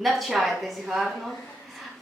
навчайтесь гарно,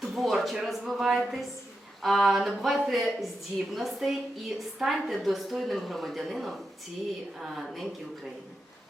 творчо розвивайтесь, набувайте здібностей і станьте достойним громадянином цієї неньки України.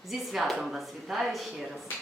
Зі святом вас вітаю ще раз.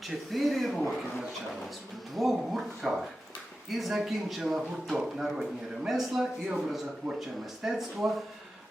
Чотири роки навчалась в двох гуртках і закінчила гурток народні ремесла і образотворче мистецтво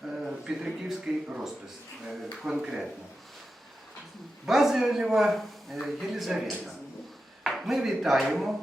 е, Петриківський розпис е, конкретно. Базилєва е, Єлизавета. Ми вітаємо.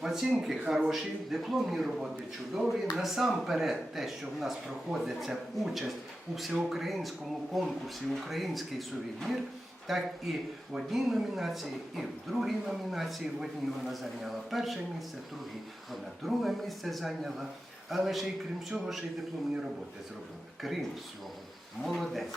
Оцінки хороші, дипломні роботи чудові. Насамперед, те, що в нас проходиться участь у всеукраїнському конкурсі Український сувенір, так і в одній номінації, і в другій номінації. В одній вона зайняла перше місце, в другій вона друге місце зайняла. Але ще й крім цього, ще й дипломні роботи зробила. Крім всього, молодець.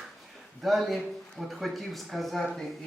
Далі, от хотів сказати і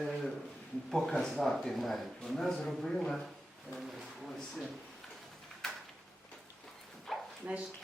е, показати навіть, вона зробила е, ось. е,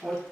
От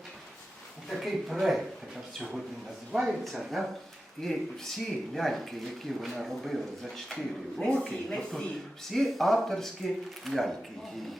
такий проект тепер сьогодні називається, да? і всі ляльки, які вона робила за 4 Не роки, всі, не тобто всі. всі авторські ляльки її.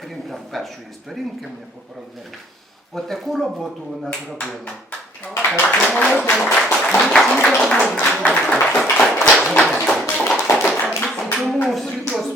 Крім там першої сторінки, мене поправляють. От таку роботу вона зробила. Так що молодець.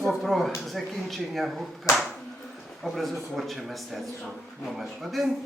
Свідоцтво про закінчення гуртка образотворче мистецтво номер один,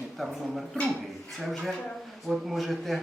і там номер другий. Це вже, от можете,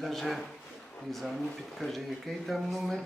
навіть Ліза, мені підкаже, який там номер.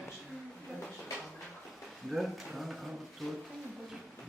Да? А, а, тут.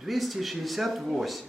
268.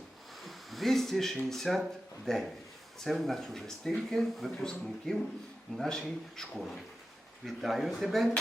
269. Це в нас уже стільки випускників нашій школі. Вітаю тебе.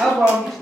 А вам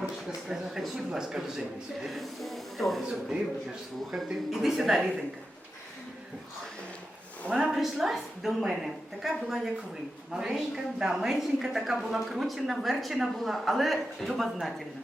хочете сказати, будь ласка, сюди. Сюди будеш слухати. Іди сюди, Лізенька. Вона прийшла до мене, така була, як ви. Маленька, да, меншенька, така була кручена, верчена була, але любознательна.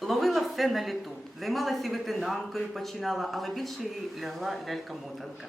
Ловила все на літу. Займалася ветенанкою, починала, але більше їй лягла лялька-мотанка.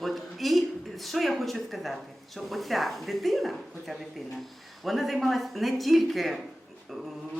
От. І що я хочу сказати? Що оця дитина, оця дитина, вона займалася не тільки е,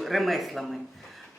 ремеслами,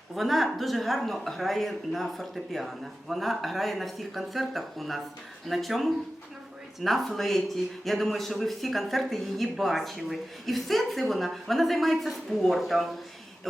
вона дуже гарно грає на фортепіано. Вона грає на всіх концертах у нас. На чому? На флейті. Я думаю, що ви всі концерти її бачили. І все це вона, вона займається спортом,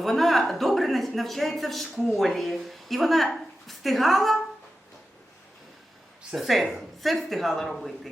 вона добре навчається в школі. І вона встигала Все. все, все встигала робити.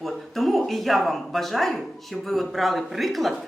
От. Тому і я вам бажаю, щоб ви от брали приклад.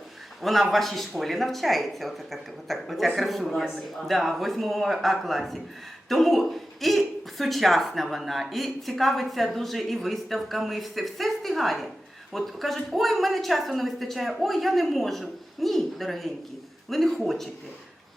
Вона в вашій школі навчається, от так, отак, оця красуня. Да, в восьмому А класі. Тому і сучасна вона, і цікавиться дуже і виставками, і все, все встигає. От кажуть, ой, в мене часу не вистачає, ой, я не можу. Ні, дорогенькі, ви не хочете.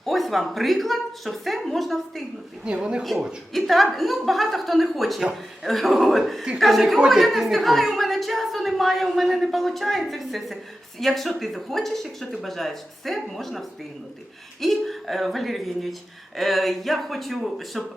Ось вам приклад, що все можна встигнути. Ні, вони хочуть. І так, ну багато хто не хоче. От. Ті, хто Кажуть, не ходять, я ті не не встигаю, хочуть». у мене часу немає, у мене не виходить, все, все. Якщо ти захочеш, якщо ти бажаєш, все можна встигнути. І, е, Валерій Євгенійович, е, я хочу, щоб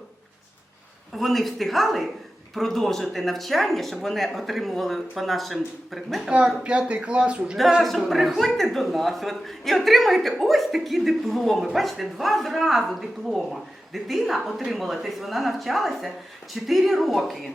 вони встигали продовжувати навчання, щоб вони отримували по нашим предметам. Так, п'ятий клас уже Да, щоб до нас. приходьте до нас от, і отримаєте ось такі дипломи. Бачите, два зразу диплома. Дитина отримала, тобто вона навчалася 4 роки.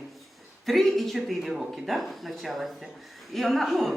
3 і 4 роки да, навчалася. І вона, ну,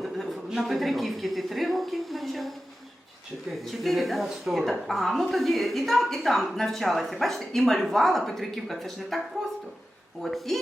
на Петриківці ти 3 роки навчалася. Чотири. Чотири, так? 19 І та- А, ну тоді і там, і там навчалася, бачите, і малювала Петриківка, це ж не так просто. От, і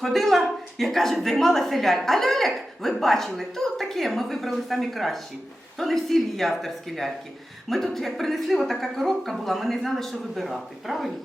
ходила, як кажуть, займалася ляль. А ляляк, ви бачили, то таке, ми вибрали самі кращі. То не всі її авторські ляльки. Ми тут, як принесли, отака коробка була, ми не знали, що вибирати, правильно?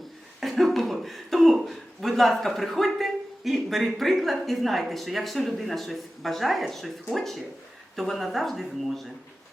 Тому, будь ласка, приходьте і беріть приклад, і знайте, що якщо людина щось бажає, щось хоче, то вона завжди зможе.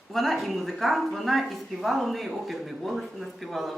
Вона і музикант, вона і співала, у неї оперний голос вона співала.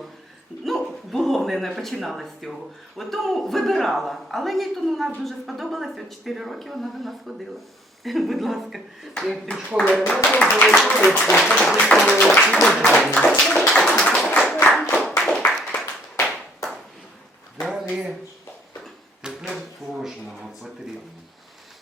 Ну, було в неї, вона починала з цього. От тому вибирала. Але їй тут у нас дуже сподобалось, от 4 роки вона до нас ходила. Будь ласка. Під школою Далі тепер кожному потрібно.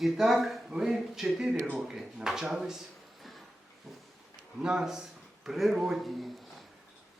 І так, ви 4 роки навчались в нас, в природі,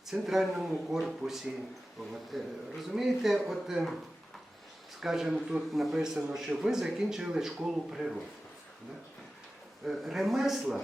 центральному корпусі. От, е, розумієте, от, е, скажімо, тут написано, що ви закінчили школу природи. Да? Е, Ремесла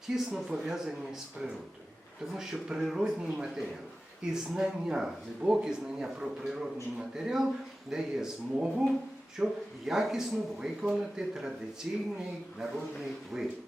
тісно пов'язані з природою, тому що природній матеріал і знання, глибокі знання про природний матеріал дає змогу, щоб якісно виконати традиційний народний вид.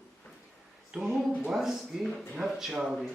Тому вас і навчали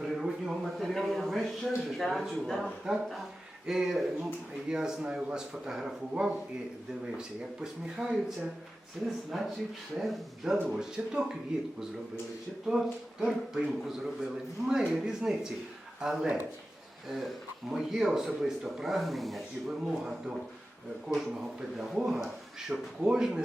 природнього матеріалу. Весь час же ж Да, працювали, да, так? так. Е, ну, я знаю, вас фотографував і дивився, як посміхаються, це значить, все вдалося. Чи то квітку зробили, чи то торпинку зробили. Немає різниці. Але е, моє особисте прагнення і вимога до е, кожного педагога, щоб кожне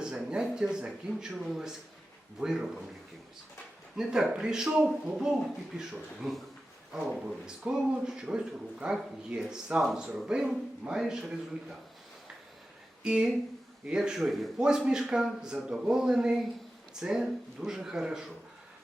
заняття закінчувалось виробом. Не так прийшов, побув і пішов. Ні. А обов'язково щось в руках є. Сам зробив, маєш результат. І якщо є посмішка, задоволений, це дуже хорошо.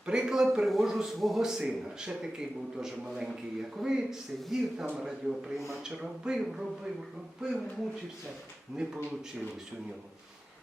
Приклад привожу свого сина. Ще такий був теж маленький, як ви, сидів там, радіоприймач робив, робив, робив, мучився. Не вийшло у нього.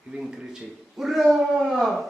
І він кричить: Ура!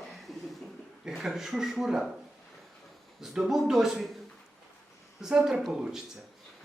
Я кажу, що ж ура? Здобув досвід. Завтра вийде.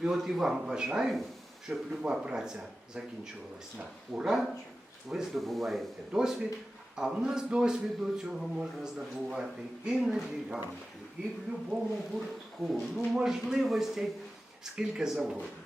І от і вам бажаю, щоб люба праця закінчувалась на ура, ви здобуваєте досвід, а в нас досвіду цього можна здобувати і на ділянці, і в будь-якому гуртку. Ну, можливостей скільки завгодно.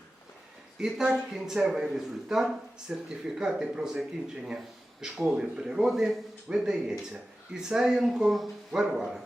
І так, кінцевий результат, сертифікати про закінчення школи природи видається. Ісаєнко Варвара.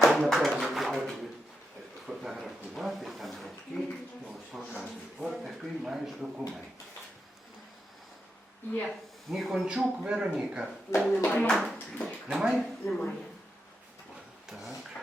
Там, напевно, треба фотографувати, там батьки, ось показують. От такий документ. Є. Нікончук Вероніка. Немає. Немає? Немає. Так.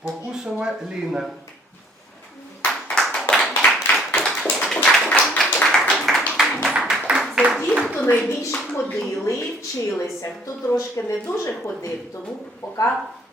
Покусова Ліна. Це ті, хто найбільше ходили і вчилися. Хто трошки не дуже ходив, тому поки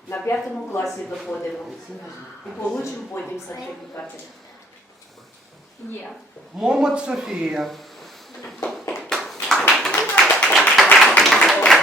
на п'ятому класі доходимо. І получимо потім сертифікати. Є. Момот Софія.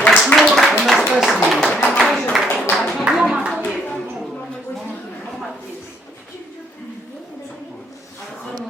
Васюк Анастасія.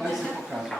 Дай я покажу.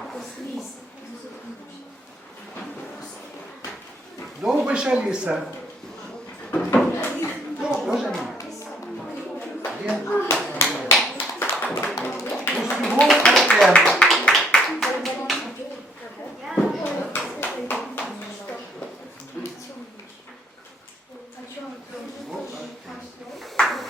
Довбиш Аліса.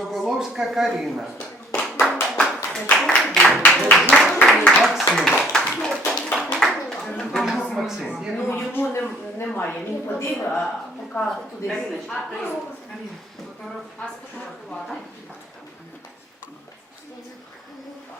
Соколовська Каріна. Максим. Держук Максим. Є? Ну немає. Він ходив, а поки туди.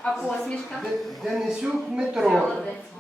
А, посмішка? Де- Денисюк Дмитро. Молодець.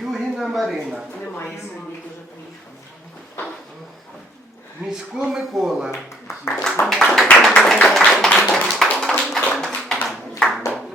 Югіна Марина. Немає сьогодні дуже поїхав. Місько Микола.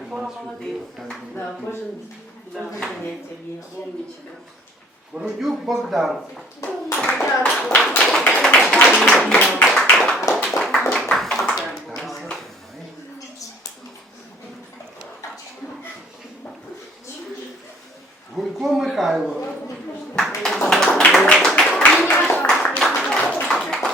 Микола молодий. Да, кожен заняття є. Бородюк Богдан.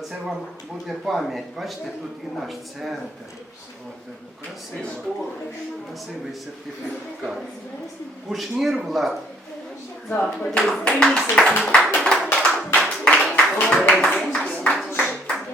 Оце вам буде пам'ять. Бачите, тут і наш центр. От, красиво. Красивий сертифікат. Кушнір Влад. Так, три місяці.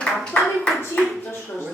А хто не хотів, то що ж.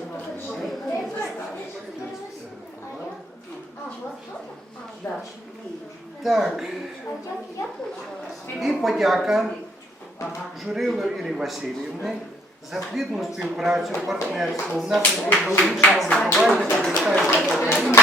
Так. І подяка Журило Ірі Васильівни за плідну співпрацю, партнерство в напрямку екологічного виховання дитячого покоління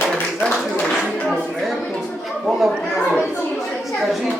реалізацію освітнього проєкту Школа в природі. Скажіть,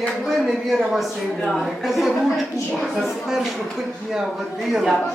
якби не Віра Васильівна, яка за ручку з першого дня водила,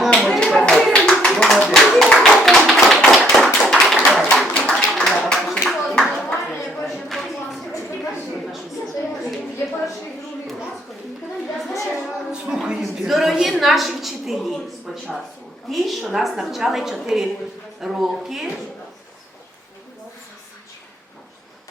мамочка, молодець. Так. Слухаємо. Віру. Дорогі наші вчителі спочатку, ті, що нас навчали 4 роки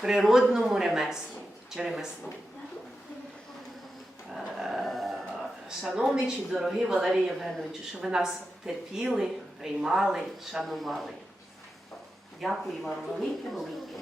природному ремеслу чи ремеслу. Е, Шановний чи дорогий Валерій Євгеновичу, що ви нас терпіли, приймали, шанували. Дякую вам велике, велике.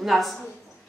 У нас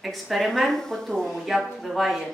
експеримент по тому, як впливає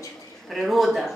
природа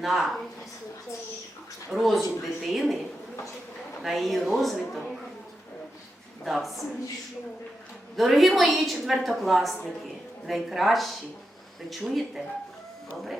на розум дитини, на її розвиток дався. Дорогі мої четвертокласники, найкращі, ви чуєте? Добре?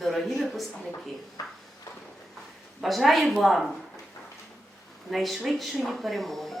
Дорогі випускники, бажаю вам найшвидшої перемоги,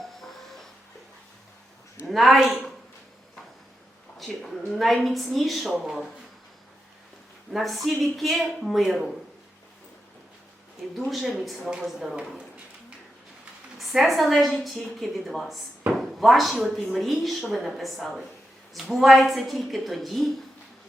най найміцнішого на всі віки миру і дуже міцного здоров'я. Все залежить тільки від вас. Ваші оті мрії, що ви написали, збуваються тільки тоді,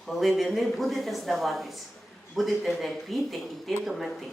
коли ви не будете здаватись, будете терпіти йти до мети.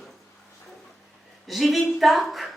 Живіть так,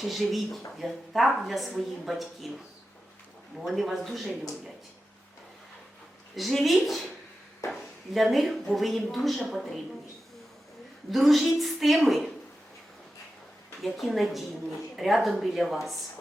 чи живіть так для своїх батьків, бо вони вас дуже люблять. Живіть для них, бо ви їм дуже потрібні. Дружіть з тими, які надійні, рядом біля вас.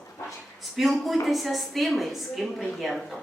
Спілкуйтеся з тими, з ким приємно.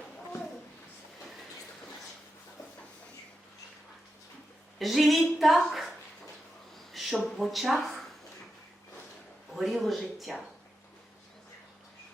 Живіть так, щоб в очах горіло життя.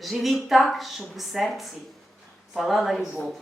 Живіть так, щоб у серці палала любов.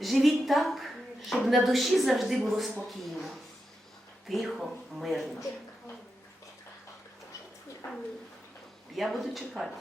Живіть так, щоб на душі завжди було спокійно, тихо, мирно. Я буду чекати.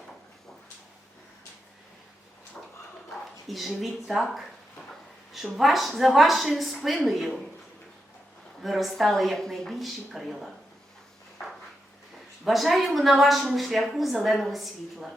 І живіть так, щоб ваш, за вашою спиною виростали якнайбільші крила. Бажаємо на вашому шляху зеленого світла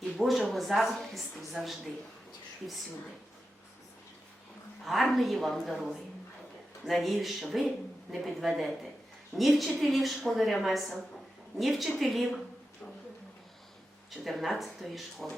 і Божого захисту завжди і всюди. Гарної вам дороги. Надію, що ви не підведете ні вчителів школи ремесел, ні вчителів 14-ї школи.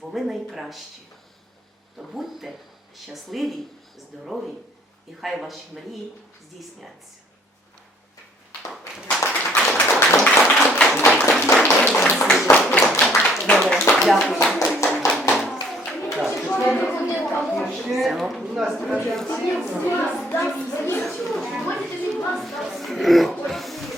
Бо ви найкращі. То будьте щасливі, здорові, і хай ваші мрії здійсняться.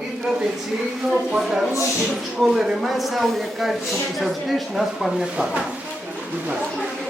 І традиційно подарунки від школи ремесел, яка завжди ж нас пам'ятає. Будь ласка.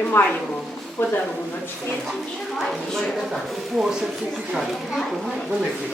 Тримаємо подаруночки. Кого сертифікат великий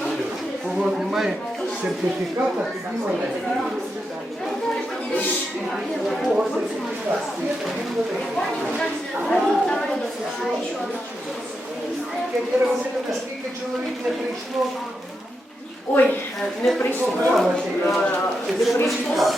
кого немає сертифіката, тоді маленький. Кого сертифікат є, тоді великий. Як Васильівна, скільки чоловік не прийшло, Ой, е, не прийшло. е, Не прийшло.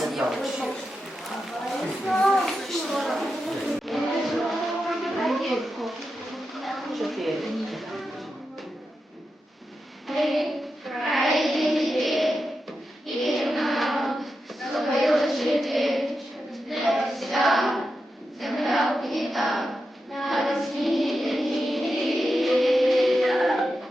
ಅಂದರೆ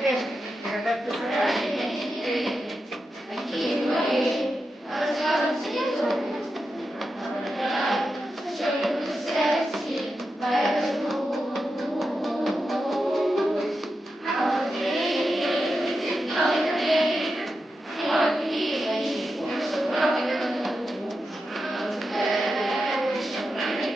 で、伺ってくださ。